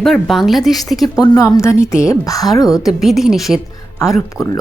এবার বাংলাদেশ থেকে পণ্য আমদানিতে ভারত বিধিনিষেধ আরোপ করল।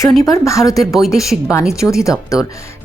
শনিবার ভারতের বৈদেশিক বাণিজ্য অধিদপ্তর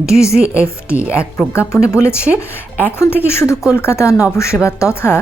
ডিজিএফটি এক প্রজ্ঞাপনে বলেছে, এখন থেকে শুধু কলকাতা, নবসেবা তথা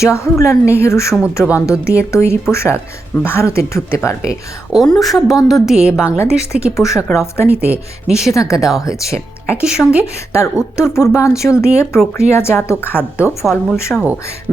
জওহরলাল নেহেরু সমুদ্র বন্দর দিয়ে তৈরি পোশাক ভারতে ঢুকতে পারবে। অন্য সব বন্দর দিয়ে বাংলাদেশ থেকে পোশাক রফতানিতে নিষেধাজ্ঞা দেওয়া হয়েছে। একই সঙ্গে তার উত্তর পূর্বাঞ্চল দিয়ে প্রক্রিয়াজাত খাদ্য, ফলমূল সহ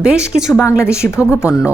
বেশ কিছু বাংলাদেশি ভোগ্যপণ্য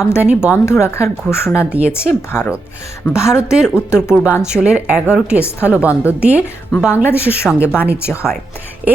আমদানি বন্ধ রাখার ঘোষণা দিয়েছে ভারত। ভারতের উত্তর পূর্বাঞ্চলের এগারোটি স্থলবন্দর দিয়ে বাংলাদেশের সঙ্গে বাণিজ্য হয়।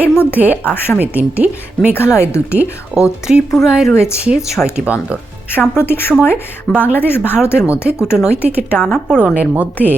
এর মধ্যে আসামে তিনটি, মেঘালয়ে দুটি ও ত্রিপুরায় রয়েছে ছয়টি বন্দর। সাম্প্রতিক সময়ে বাংলাদেশ ভারতের মধ্যে কূটনৈতিক টানাপোড়নের মধ্যে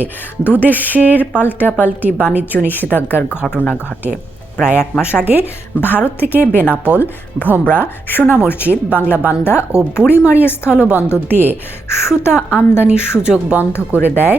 দুদেশের পাল্টাপাল্টি বাণিজ্য নিষেধাজ্ঞার ঘটনা ঘটে। প্রায় এক মাস আগে ভারত থেকে বেনাপোল, ভোমরা, সোনা মসজিদ বাংলাবান্দা ও বুড়িমারি স্থলবন্দর দিয়ে সুতা আমদানির সুযোগ বন্ধ করে দেয়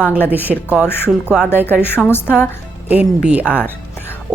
বাংলাদেশের কর শুল্ক আদায়কারী সংস্থা এনবিআর।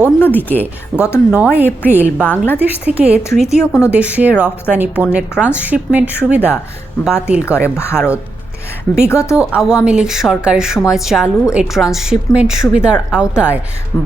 অন্যদিকে, গত নয় এপ্রিল বাংলাদেশ থেকে তৃতীয় কোনো দেশে রপ্তানি পণ্যের ট্রান্সশিপমেন্ট সুবিধা বাতিল করে ভারত। বিগত আওয়ামী লীগ সরকারের সময় চালু এই ট্রান্সশিপমেন্ট সুবিধার আওতায়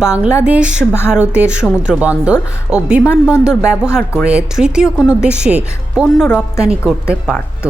বাংলাদেশ, ভারতের সমুদ্র বন্দর ও বিমানবন্দর ব্যবহার করে তৃতীয় কোনো দেশে পণ্য রপ্তানি করতে পারত।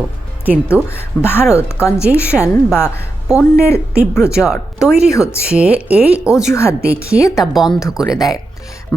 কিন্তু ভারত কনজেশন বা পণ্যের তীব্র জট তৈরি হচ্ছে এই অজুহাত দেখিয়ে তা বন্ধ করে দেয়।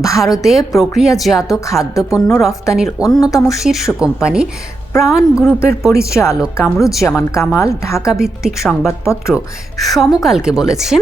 ভারতে প্রক্রিয়াজাত খাদ্যপণ্য রফতানির অন্যতম শীর্ষ কোম্পানি প্রাণ গ্রুপের পরিচালক কামরুজ্জামান কামাল ঢাকা ভিত্তিক সংবাদপত্র সমকালকে বলেছেন,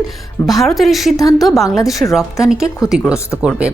ভারতের এই সিদ্ধান্ত বাংলাদেশের রপ্তানিকে ক্ষতিগ্রস্ত করবে।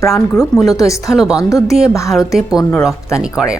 প্রাণ গ্রুপ মূলত স্থলবন্দর দিয়ে ভারতে পণ্য রপ্তানি করে।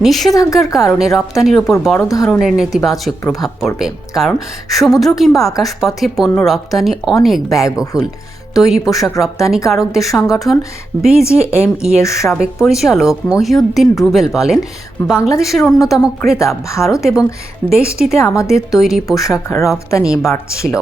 নিষেধাজ্ঞার কারণে রপ্তানির ওপর বড় ধরনের নেতিবাচক প্রভাব পড়বে। কারণ সমুদ্র কিংবা আকাশপথে পণ্য রপ্তানি অনেক ব্যয়বহুল। তৈরি পোশাক রপ্তানিকারকদের সংগঠন বিজিএমই এর সাবেক পরিচালক মহিউদ্দিন রুবেল বলেন, বাংলাদেশের অন্যতম ক্রেতা ভারত এবং দেশটিতে আমাদের তৈরি পোশাক রপ্তানি বাড়ছিল।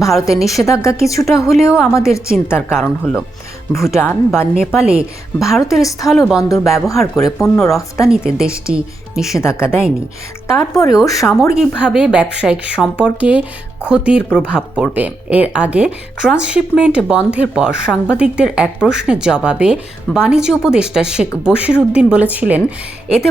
ভারতের নিষেধাজ্ঞা কিছুটা হলেও আমাদের চিন্তার কারণ হলো। ভুটান বা নেপালে ভারতের স্থল বন্দর ব্যবহার করে পণ্য রফতানিতে দেশটি নিষেধাজ্ঞা দেয়নি। তারপরেও সামগ্রিকভাবে ব্যবসায়িক সম্পর্কে ক্ষতির প্রভাব পড়বে। এর আগে ট্রান্সশিপমেন্ট বন্ধের পর সাংবাদিকদের এক প্রশ্নের জবাবে বাণিজ্য উপদেষ্টা শেখ বশির উদ্দিন বলেছিলেন, এতে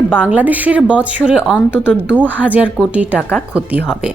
বাংলাদেশের বছরে অন্তত দু হাজার কোটি টাকা ক্ষতি হবে।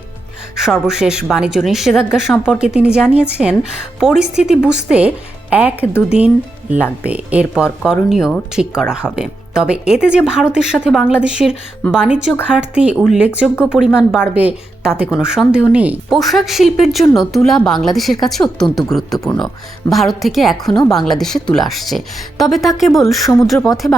সর্বশেষ বাণিজ্য নিষেধাজ্ঞা সম্পর্কে তিনি জানিয়েছেন, পরিস্থিতি বুঝতে এক দুদিন লাগবে। এরপর করণীয় ঠিক করা হবে। তবে এতে যে ভারতের সাথে বাংলাদেশের বাণিজ্য ঘাটতি উল্লেখযোগ্য পরিমাণ বাড়বে, তাতে কোনো সন্দেহ নেই। পোশাক শিল্পের জন্য তুলা বাংলাদেশের কাছে অত্যন্ত গুরুত্বপূর্ণ। ভারত থেকে এখনও বাংলাদেশে তুলা আসছে। তবে তা কেবল সমুদ্রপথে বা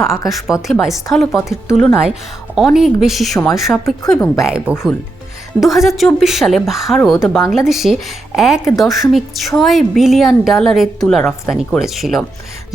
আকাশপথে বা স্থলপথের তুলনায় অনেক বেশি সময় সাপেক্ষ এবং ব্যয়বহুল। দু হাজার চব্বিশ সালে ভারত বাংলাদেশে এক দশমিক ছয় বিলিয়ন ডলারের তুলা রফতানি করেছিল,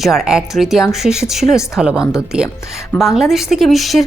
যার এক তৃতীয়াংশ এসেছিল স্থলবন্দর দিয়ে। বাংলাদেশ থেকে বিশ্বের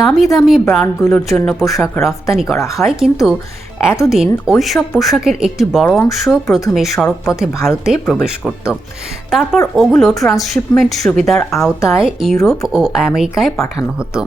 নামি দামি ব্র্যান্ডগুলোর জন্য পোশাক রফতানি করা হয়, কিন্তু এতদিন ওইসব পোশাকের একটি বড় অংশ প্রথমে সড়কপথে ভারতে প্রবেশ করত। তারপর ওগুলো ট্রান্সশিপমেন্ট সুবিধার আওতায় ইউরোপ ও আমেরিকায় পাঠানো হতো।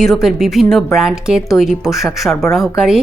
ইউরোপের বিভিন্ন ব্র্যান্ডকে তৈরি পোশাক সরবরাহকারী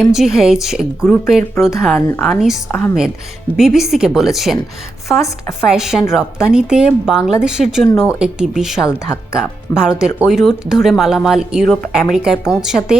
এমজিএইচ গ্রুপের প্রধান আনিস আহমেদ বিবিসিকে বলেছেন, ফাস্ট ফ্যাশন রপ্তানিতে বাংলাদেশের জন্য একটি বিশাল ধাক্কা। ভারতের ওই রুট ধরে মালামাল ইউরোপ আমেরিকায় পৌঁছাতে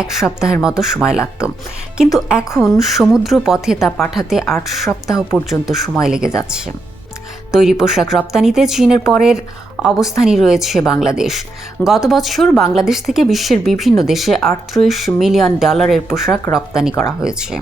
এক সপ্তাহের মতো সময় লাগত। কিন্তু এখন সমুদ্র পথে তা পাঠাতে আট সপ্তাহ পর্যন্ত সময় লেগে যাচ্ছে। তৈরি পোশাক রপ্তানিতে চীনের পরের অবস্থানই রয়েছে বাংলাদেশ। গত বছর বাংলাদেশ থেকে বিশ্বের বিভিন্ন দেশে আটত্রিশ মিলিয়ন ডলারের পোশাক রপ্তানি করা হয়েছে।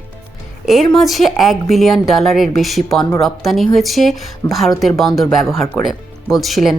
এর মাঝে এক বিলিয়ন ডলারের বেশি পণ্য রপ্তানি হয়েছে ভারতের বন্দর ব্যবহার করে, বলছিলেন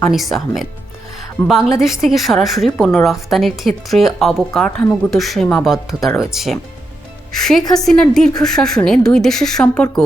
আনিস আহমেদ। বাংলাদেশ থেকে সরাসরি পণ্য রফতানির ক্ষেত্রে অবকাঠামোগত সীমাবদ্ধতা রয়েছে। শেখ হাসিনার দীর্ঘ শাসনে দুই দেশের সম্পর্ক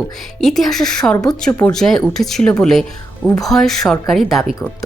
ইতিহাসের সর্বোচ্চ পর্যায়ে উঠেছিল বলে উভয় সরকারই দাবি করত।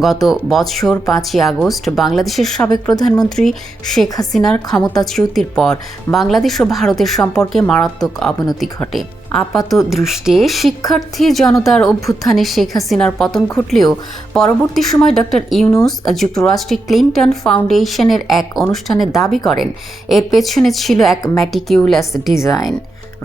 গত বছর পাঁচই আগস্ট বাংলাদেশের সাবেক প্রধানমন্ত্রী শেখ হাসিনার ক্ষমতাচ্যুতির পর বাংলাদেশ ও ভারতের সম্পর্কে মারাত্মক অবনতি ঘটে। আপাত দৃষ্টে শিক্ষার্থী জনতার অভ্যুত্থানে শেখ হাসিনার পতন ঘটলেও পরবর্তী সময় ডক্টর ইউনুস যুক্তরাষ্ট্রের ক্লিন্টন ফাউন্ডেশনের এক অনুষ্ঠানে দাবি করেন, এর পেছনে ছিল এক ম্যাটিকিউলাস ডিজাইন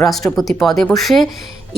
রাষ্ট্রপতি পদে বসে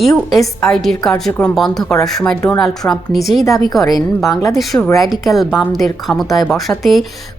ইউএসআইডির কার্যক্রম বন্ধ করার সময় ডোনাল্ড ট্রাম্প নিজেই দাবি করেন, বাংলাদেশের র্যাডিক্যাল বামদের ক্ষমতায় বসাতে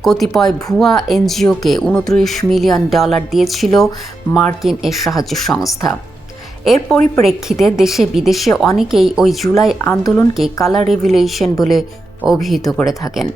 কতিপয় ভুয়া এনজিওকে উনত্রিশ মিলিয়ন ডলার দিয়েছিল মার্কিন এর সাহায্য সংস্থা। এর পরিপ্রেক্ষিতে দেশে বিদেশে অনেকেই ওই জুলাই আন্দোলনকে কালার রেভুলেশন বলে অভিহিত করে থাকেন।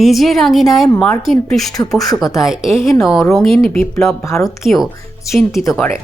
নিজের আঙিনায় মার্কিন পৃষ্ঠপোষকতায় এহেন রঙিন বিপ্লব ভারতকেও চিন্তিত করে।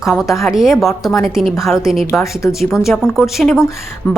ক্ষমতা হারিয়ে বর্তমানে তিনি ভারতে নির্বাসিত জীবনযাপন করছেন এবং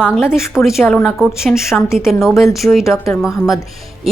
বাংলাদেশ পরিচালনা করছেন শান্তিতে নোবেল জয়ী ডক্টর মোহাম্মদ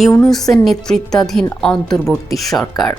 ইউনুসের নেতৃত্বাধীন অন্তর্বর্তী সরকার।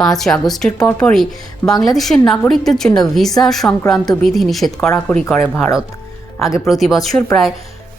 পাঁচ আগস্টের পরপরই বাংলাদেশের নাগরিকদের জন্য ভিসা সংক্রান্ত বিধিনিষেধ কড়াকড়ি করে ভারত। আগে প্রতি বছর প্রায়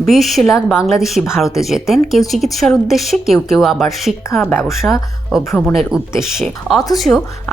বিশ লাখ বাংলাদেশি ভারতে যেতেন, কেউ চিকিৎসার উদ্দেশ্যে, কেউ কেউ আবার শিক্ষা, ব্যবসা ও ভ্রমণের উদ্দেশ্যে। অথচ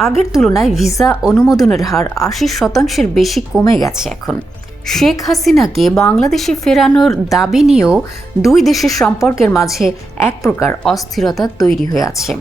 আগের তুলনায় ভিসা অনুমোদনের হার আশি শতাংশের বেশি কমে গেছে এখন। শেখ হাসিনাকে বাংলাদেশে ফেরানোর দাবি নিয়েও দুই দেশের সম্পর্কের মাঝে এক প্রকার অস্থিরতা তৈরি হয়ে আছে।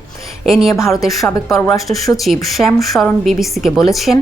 এ নিয়ে ভারতের সাবেক পররাষ্ট্র সচিব শ্যাম শরণ বিবিসিকে বলেছেন,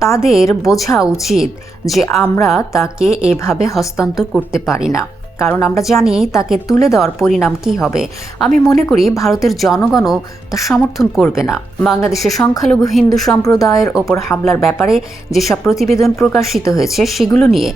তাদের বোঝা উচিত যে আমরা তাকে এভাবে হস্তান্তর করতে পারি না। কারণ আমরা জানি তাকে তুলে দেওয়ার পরিণাম কি হবে। আমি মনে করি ভারতের জনগণও তা সমর্থন করবে না। বাংলাদেশের সংখ্যালঘু হিন্দু সম্প্রদায়ের ওপর হামলার ব্যাপারে যেসব প্রতিবেদন প্রকাশিত হয়েছে, সেগুলো নিয়ে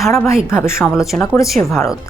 ধারাবাহিকভাবে সমালোচনা করেছে ভারত।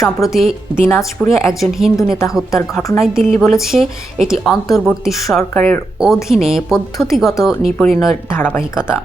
সম্প্রতি দিনাজপুরে একজন হিন্দু নেতা হত্যার ঘটনায় দিল্লি বলেছে, এটি অন্তর্বর্তী সরকারের অধীনে পদ্ধতিগত নিপরিণয়ের ধারাবাহিকতা।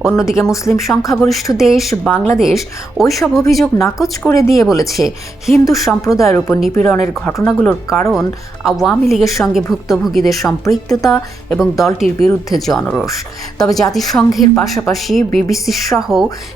অন্যদিকে মুসলিম সংখ্যাগরিষ্ঠ দেশ বাংলাদেশ ওইসব অভিযোগ নাকচ করে দিয়ে বলেছে, হিন্দু সম্প্রদায়ের উপর নিপীড়নের ঘটনাগুলোর কারণ আওয়ামী লীগের সঙ্গে ভুক্তভোগীদের সম্পৃক্ততা এবং দলটির বিরুদ্ধে জনরোষ তবে জাতিসংঘের পাশাপাশি বিবিসি সহ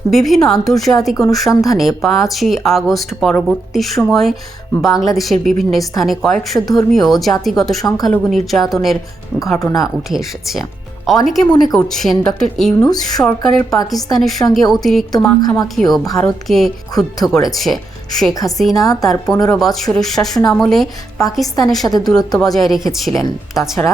বিভিন্ন আন্তর্জাতিক অনুসন্ধানে পাঁচই আগস্ট পরবর্তী সময়ে বাংলাদেশের বিভিন্ন স্থানে কয়েকশো ধর্মীয় জাতিগত সংখ্যালঘু নির্যাতনের ঘটনা উঠে এসেছে। অনেকে মনে করছেন ডক্টর ইউনুস সরকারের পাকিস্তানের সঙ্গে অতিরিক্ত মাখামাখিও ভারতকে ক্ষুব্ধ করেছে শেখ হাসিনা তার পনেরো বছরের শাসন আমলে পাকিস্তানের সাথে দূরত্ব বজায় রেখেছিলেন তাছাড়া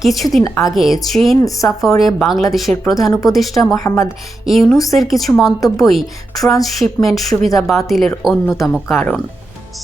কিছুদিন আগে চীন সফরে বাংলাদেশের প্রধান উপদেষ্টা মোহাম্মদ ইউনুসের কিছু মন্তব্যই ট্রান্সশিপমেন্ট সুবিধা বাতিলের অন্যতম কারণ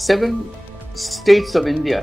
seven states of India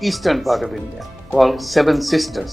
eastern part of India, called Seven Sisters.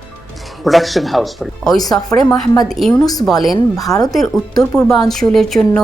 house for ওই সফরে মোহাম্মদ ইউনুস বলেন, ভারতের উত্তর পূর্বাঞ্চলের জন্য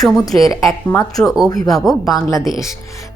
সমুদ্রের একমাত্র অভিভাবক বাংলাদেশ।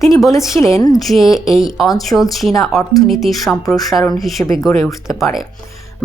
তিনি বলেছিলেন যে, এই অঞ্চল চীনা অর্থনীতির সম্প্রসারণ হিসেবে গড়ে উঠতে পারে।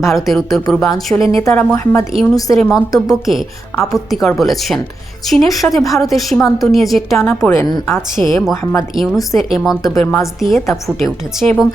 ভারতের উত্তর পূর্বাঞ্চলের নেতারা মোহাম্মদ ইউনুসের মন্তব্যকে আপত্তিকর বলেছেন। চীনের সাথে ভারতের সীমান্ত নিয়ে যে টানাপোড়েন আছে মোহাম্মদ ইউনুসের এই মন্তব্যের মাঝ দিয়ে তা ফুটে উঠেছে এবং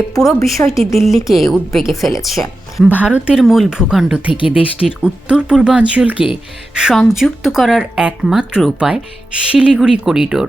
এ পুরো বিষয়টি দিল্লিকে উদ্বেগে ফেলেছে। ভারতের মূল ভূখণ্ড থেকে দেশটির উত্তর পূর্বাঞ্চলকে সংযুক্ত করার একমাত্র উপায় শিলিগুড়ি করিডোর।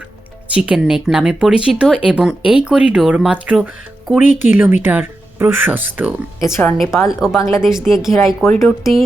চিকেন নেক নামে পরিচিত এবং এই করিডোর মাত্র কুড়ি কিলোমিটার প্রশস্ত। এছাড়া নেপাল ও বাংলাদেশ দিয়ে ঘেরাই করিডোরটি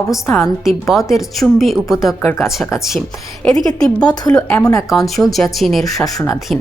অবস্থান তিব্বতের চুম্বি উপত্যকার কাছাকাছি। এদিকে তিব্বত হলো এমন এক অঞ্চল যা চীনের শাসনাধীন।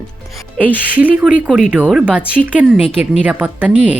এই শিলিগুড়ি করিডোর বা চিকেন নেকের নিরাপত্তা নিয়ে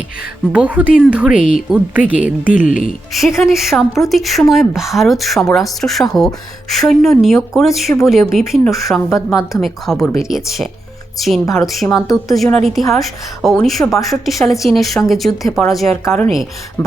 বহুদিন ধরেই উদ্বেগে দিল্লি। সেখানে সাম্প্রতিক সময়ে ভারত সমরাস্ত্রসহ সৈন্য নিয়োগ করেছে বলেও বিভিন্ন সংবাদ মাধ্যমে খবর বেরিয়েছে। চীন, ভারত সীমান্ত উত্তেজনার ইতিহাস ও উনিশশো বাষট্টি সালে চীনের সঙ্গে যুদ্ধে পরাজয়ের কারণে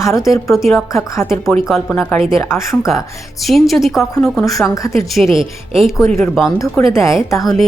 ভারতের প্রতিরক্ষা খাতের পরিকল্পনাকারীদের আশঙ্কা, চীন যদি কখনো কোনো সংঘাতের জেরে এই করিডোর বন্ধ করে দেয়, তাহলে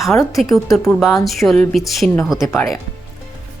ভারত থেকে উত্তর পূর্বাঞ্চল বিচ্ছিন্ন হতে পারে।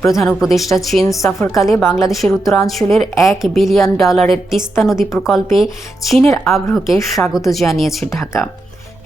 প্রধান উপদেষ্টা চীন সফরকালে বাংলাদেশের উত্তরাঞ্চলের এক বিলিয়ন ডলারের তিস্তা নদী প্রকল্পে চীনের আগ্রহকে স্বাগত জানিয়েছে ঢাকা।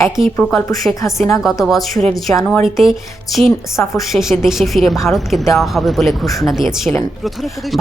একই প্রকল্প শেখ হাসিনা গত বছরের জানুয়ারিতে চীন সফর শেষে দেশে ফিরে ভারতকে দেওয়া হবে বলে ঘোষণা দিয়েছিলেন।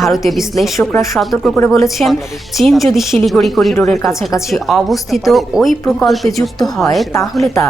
ভারতীয় বিশ্লেষকরা সতর্ক করে বলেছেন চীন যদি শিলিগুড়ি করিডোরের কাছাকাছি অবস্থিত ওই প্রকল্পে যুক্ত হয় তাহলে তা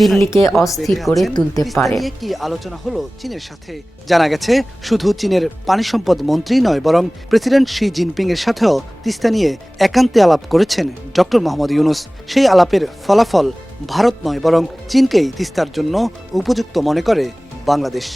দিল্লিকে অস্থির করে তুলতে পারে। কি আলোচনা হলো চীনের সাথে? জানা গেছে শুধু চীনের পানি সম্পদ মন্ত্রী নয় বরং প্রেসিডেন্ট শি জিনপিং এর সাথেও তিস্তা নিয়ে একান্তে আলাপ করেছেন ডক্টর মোহাম্মদ ইউনুস। সেই আলাপের ফলাফল ভারত নয়, বরং চীনকেই তিস্তার জন্য উপযুক্ত মনে করে বাংলাদেশ।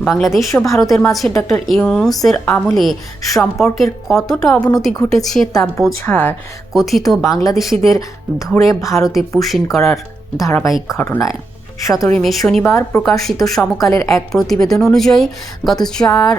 বাংলাদেশ ও ভারতের মাঝে ডক্টর ইউনুসের আমলে সম্পর্কের কতটা অবনতি ঘটেছে তা বোঝার কথিত বাংলাদেশিদের ধরে ভারতে পুশিন করার ধারাবাহিক ঘটনায়। সতেরোই মে শনিবার প্রকাশিত সমকালের এক প্রতিবেদন অনুযায়ী গত চার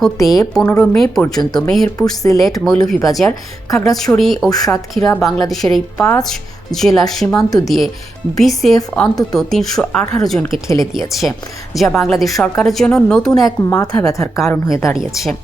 হতে পনেরো মে পর্যন্ত মেহেরপুর সিলেট, মৌলভীবাজার, খাগড়াছড়ি ও সাতক্ষীরা বাংলাদেশের এই পাঁচ জেলার সীমান্ত দিয়ে বিসিএফ অন্তত তিনশো আঠারো জনকে ঠেলে দিয়েছে, যা বাংলাদেশ সরকারের জন্য নতুন এক মাথা ব্যথার কারণ হয়ে দাঁড়িয়েছে।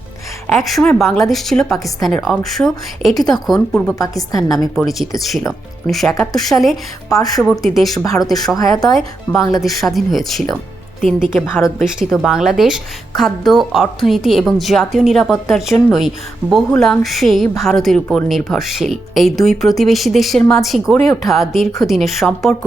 একসময় বাংলাদেশ ছিল পাকিস্তানের অংশ, এটি তখন পূর্ব পাকিস্তান নামে পরিচিত ছিল। উনিশশো একাত্তর সালে পার্শ্ববর্তী দেশ ভারতের সহায়তায় বাংলাদেশ স্বাধীন হয়েছিল। তিন দিকে ভারত বেষ্টিত বাংলাদেশ, খাদ্য, অর্থনীতি এবং জাতীয় নিরাপত্তার জন্যই বহুলাংশেই ভারতের উপর নির্ভরশীল। এই দুই প্রতিবেশী দেশের মাঝে গড়ে ওঠা দীর্ঘদিনের সম্পর্ক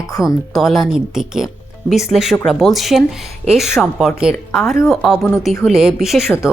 এখন তলানির দিকে। বিশ্লেষকরা বলছেন এর সম্পর্কের আরও অবনতি হলে বিশেষত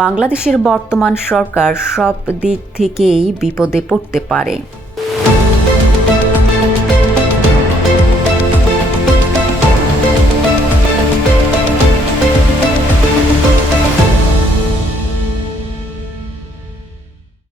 বাংলাদেশের বর্তমান সরকার সব দিক থেকেই বিপদে পড়তে পারে।